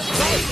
Hey!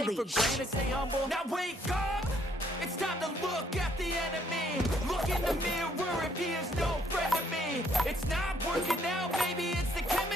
unleash. Granted, stay humble. now wake up! It's time to look at the enemy. Look in the mirror if he is no friend to me. It's not working out, baby. it's the chemistry.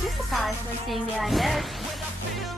She's surprised when seeing me, like this?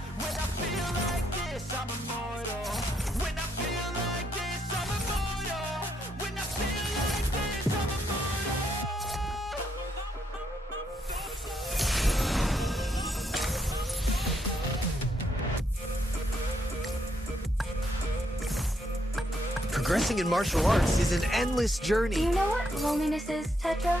In martial arts is an endless journey. Do you know what loneliness is, Tetra?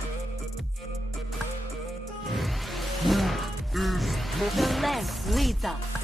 the leads us.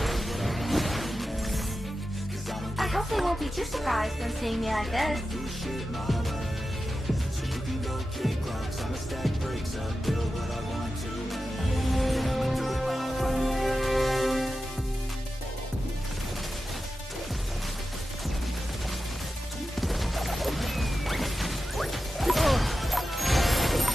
I hope they won't be too surprised when seeing me like this.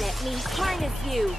Let me harness you.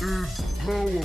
Powerful.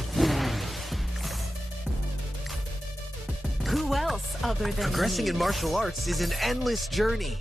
Who else other than Progressing me? in martial arts is an endless journey.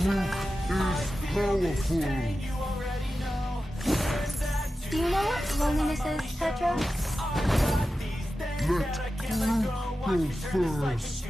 nuke is powerful. Do you know what loneliness is, Petra? Let Luke go first.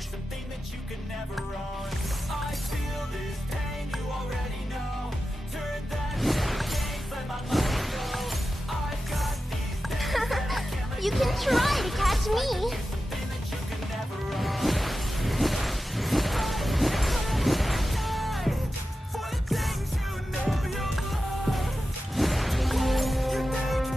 you can try to catch me.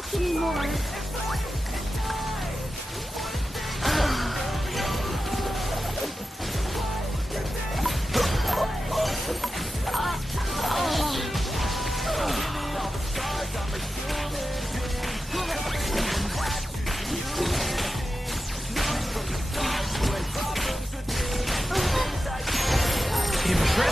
back anymore.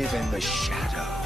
live in the shadow.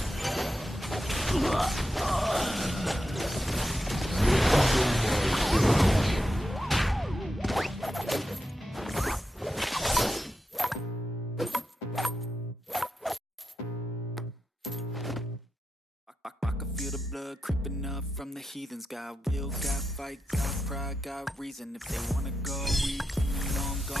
heathens. Got will, got fight, got pride, got reason. If they wanna go eat, I'm gone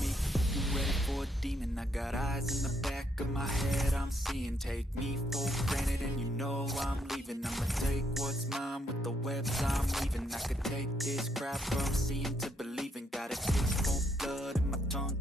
me. You ready for a demon? I got eyes in the back of my head I'm seeing, take me for granted And you know I'm leaving. I'ma take what's mine with the webs I'm leaving I could take this crap from seeing to believe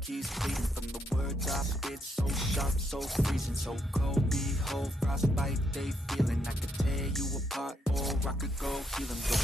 keys bleeding from the words I spit. So sharp, so freezing, so cold. Behold, frostbite, they feeling. I could tear you apart, or I could go heal them. Go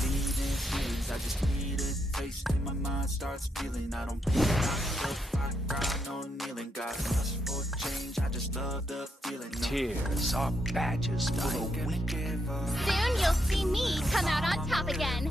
believe in feelings. I just need a taste, and my mind starts feeling. I don't beat myself, I cry, no kneeling. Got lust for change, I just love the feeling. No. Tears are badges for the weak. Soon you'll see me come out on top again.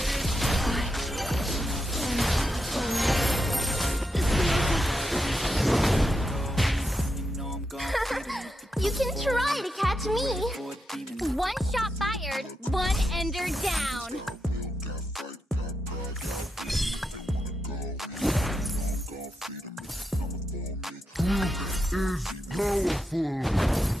is powerful.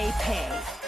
Pay Pay.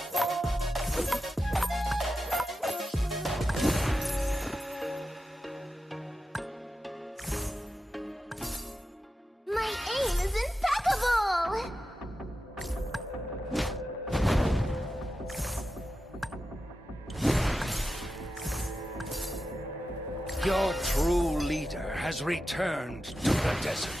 returned to the desert.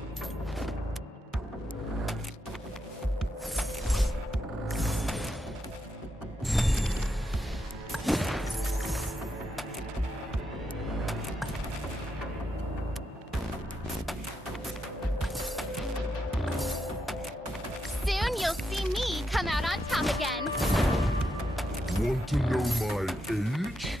Want to know my age?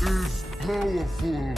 Is powerful.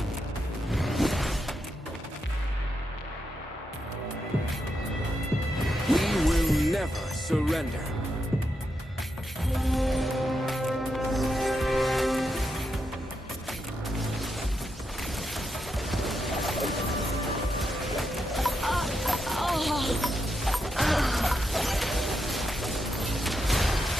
We will never surrender.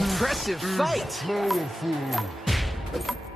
Impressive mm. fight! Powerful.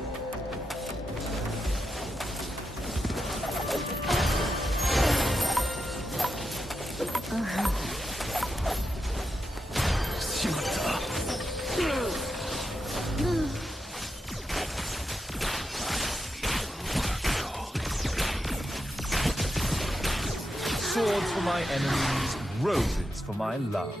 My enemies, roses for my love.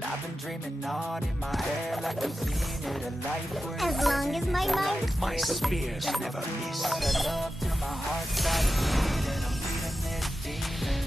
I've been dreaming on in my head like I've seen it a life where As long as my mind is My spears never miss. I love till my heart stops beating. I'm feeding this demon.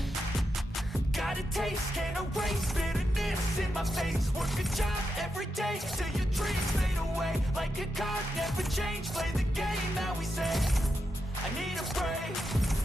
Got a taste, can't erase bitterness in my face. Work a job every day till your dreams fade away. Like a card, never change. Play the game that we say. I need a break.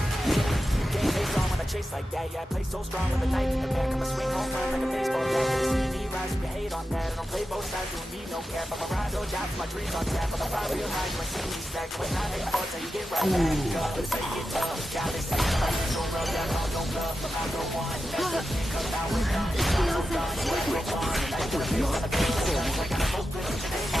face on when I chase like that. Yeah, I play so strong with a knife in the back. I'ma swing home run like a baseball bat. See me rise, you hate on that. I don't play both sides, doing me no cap. I'm a ride or die for my dreams on tap. I'm a fly real high, you might see me stack. When I make calls, how you get right back up. Let's take it tough. Gotta say, I'm so rough, that I don't bluff. I'm the one. That's the thing, come out with none. I'm so done. Sweat, no fun. I do it feel like a feel I got a full clip,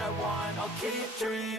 I want I'll keep dreaming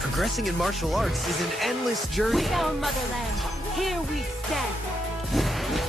Progressing in martial arts is an endless journey. Our motherland, here we stand.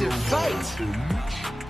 Impressive fight!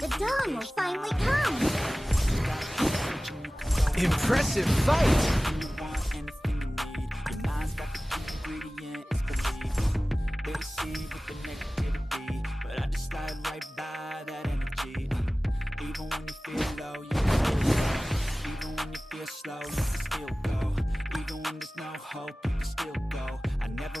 Slow, you can still go. Even when there's no hope, you can still go. I never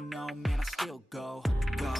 no, man, I still go. Go,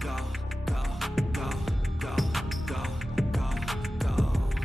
go, go, go, go, go, go, go, go,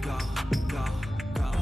go, go, go, go,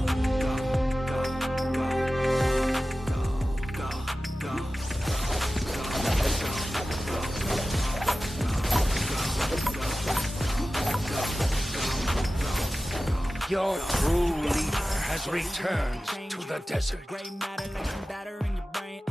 go, has returned to the desert. Gray matter batter in your brain.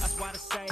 That's why I say,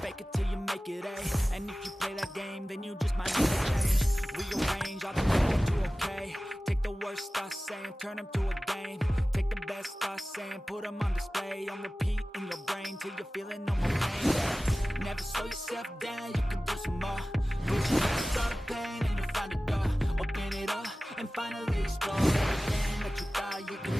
fake it till you make it A. And if you play that game, then you just might change. Rearrange all the to okay. Take the worst thoughts saying, turn them to a game. Take the best thoughts saying, put them on display. On repeat in your brain till you're feeling no more pain. Never slow yourself down, you can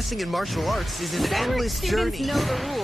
Progressing in martial arts is an endless Students journey. know the rules.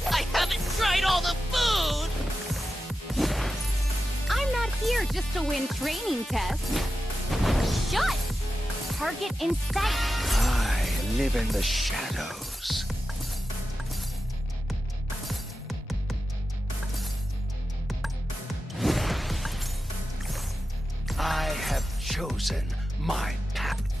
Chosen my path.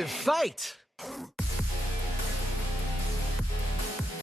massive fight.